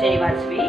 జయవాసవి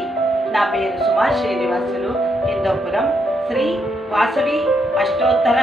నా పేరు సుమా శ్రీనివాసులు హిందోపురం శ్రీ వాసవి అష్టోత్తర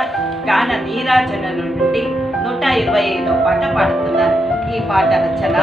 గాన నీరాజన నుండి నూట ఇరవై ఐదో పాట పాడుతున్నారు. ఈ పాట రచన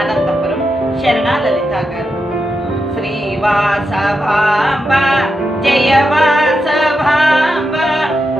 అనంతపురం శరణా లలిత గారు. శ్రీవాసభాంబ జయవాసభాంబ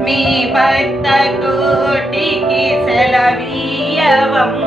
మీ భక్త కోటికి సెలవీయవమ్మ.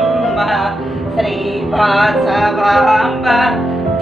శ్రీవాసభాంబ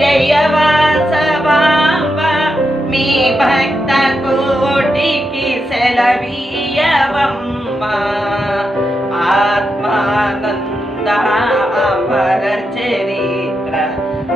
జయవాసభాంబ మీ భక్త కోటికి సెలవీయవమ్మ. ఆత్మానంద అమర చరిత్ర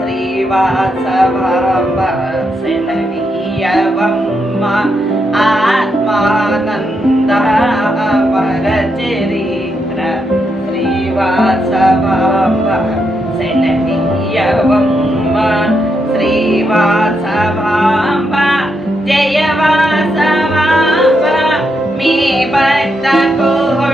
శ్రీవాసభాంబ సెలవీయవమ్మ.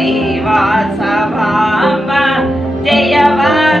శ్రీవాసభాంబ జయవాసభాంబ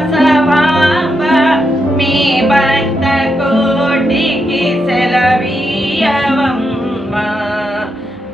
మీ భక్త కోటికి సెలవీయవమ్మ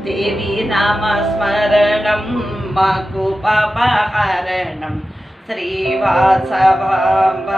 దేవి నామస్మరణం మాకు పాపహరణం శ్రీవాసవాంబ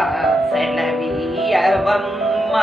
సెలవీయవమ్మ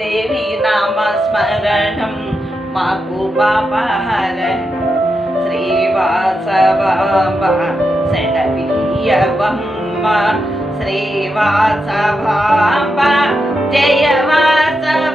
దేవి నామస్మరణం మాకు పాపహరణం శ్రీవాసవాంబ సెలవీయవమ్మ శ్రీవాసవాంబ జయవాసవాంబ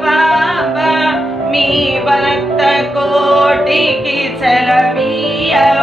మీ భక్త కోటికి సెలవీయవమ్మ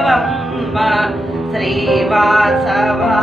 శ్రీవాసవా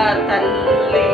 మముగన్న తల్లి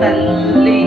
తల్లి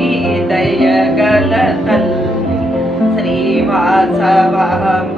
దయగల తల్లి శ్రీవాసవాంబ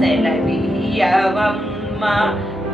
సెలవీయవమ్మ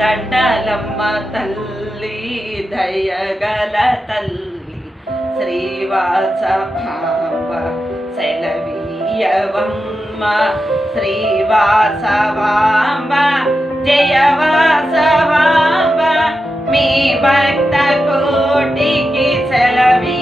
దండలమ్మ తల్లి దయగల తల్లి శ్రీవాసభాంబ సెలవీయవమ్మ శ్రీవాసవాంబ జయవాసవాంబ మీ భక్త కోటికి సెలవీ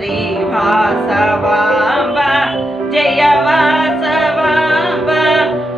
శ్రీవాసవాంబ జయవాసవాంబ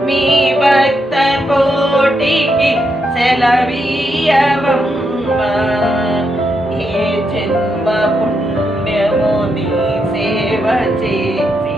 మీ భక్త కోటికి సెలవీయవంబ ఏ జన్మ పుణ్యము నీ సేవ చేసి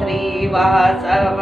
శ్రీవాసవాంబ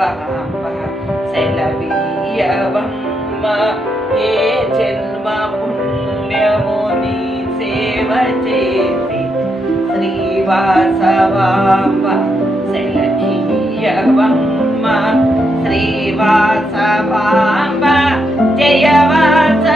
సెలవీయవంబ ఏ జన్మ పుణ్యము నీ సేవ చేసి శ్రీవాసవాంబ సెలవీయవమ్మ శ్రీవాసవాంబ జయవాసవాంబ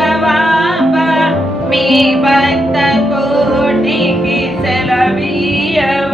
మీ భక్త కోటికి సెలవీయవమ్మ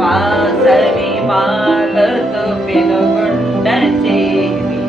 వాసవి మాలతో పిలుగుండ చేవి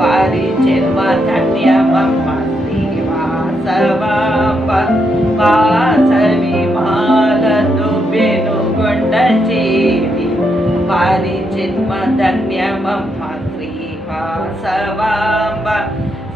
వారి జన్మ ధన్యమమ్మ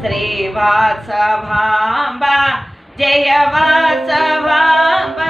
श्रिवासभा जय जय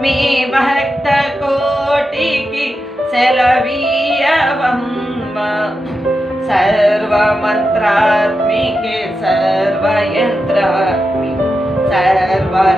मे भक्तकोटिकि सलवीयव सर्वमन्त्रात्मिके सर्वयन्त्रमि सर्वलोकात्मिके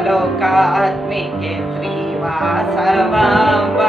श्रीवासवाम्ब।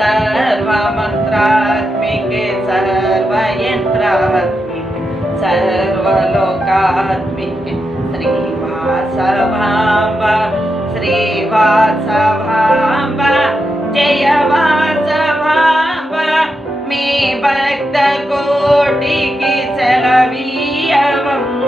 सर्वमन्त्रात्मिके सर्वयन्त्र సర్వలోకాత్మికే శ్రీవాసవాంబ వాసవాంబ జయ వాసవాంబ మీ భక్త కోటికి సెలవీయవమ్మ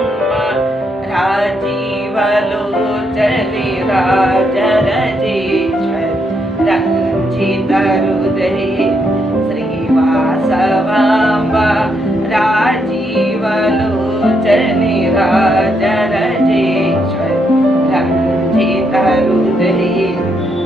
రాజీవలోచని రాజరజేశ్వరి రంజిత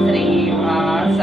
శ్రీవాసవాంబ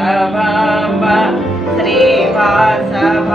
శ్రీవాసవాంబ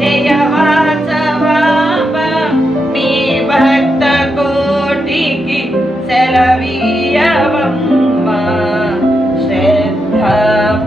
జయ వాసవాంబ మీ భక్త కోటికి సెలవీయవమ్మ శ్రద్ధ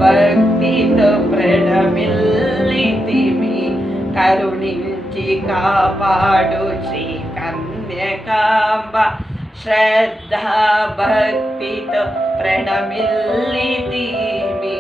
భక్తితో ప్రణమిల్లితిమి కరుణించి కాపాడు శ్రీ కన్యకాంబ श्रद्धा भक्तिप्रणमिले देमि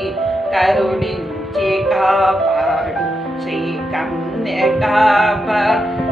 करुणिञ्चि कापाडु श्रीकन्यकाप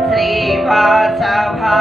श्रीवासभा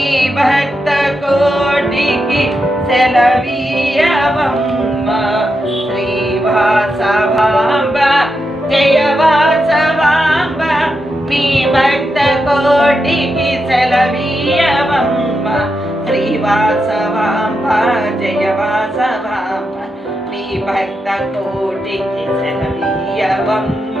భక్త కోటికి సెలవీయవమ్మ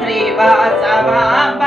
శ్రీవాసవాంబ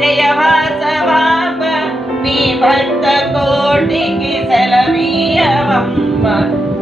జయ వాసవాంబ మీ భక్త కోటికి సెలవీయవమ్మ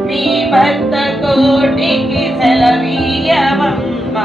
మీ భక్త కోటికి సెలవీయవమ్మ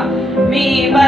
మీ భక్త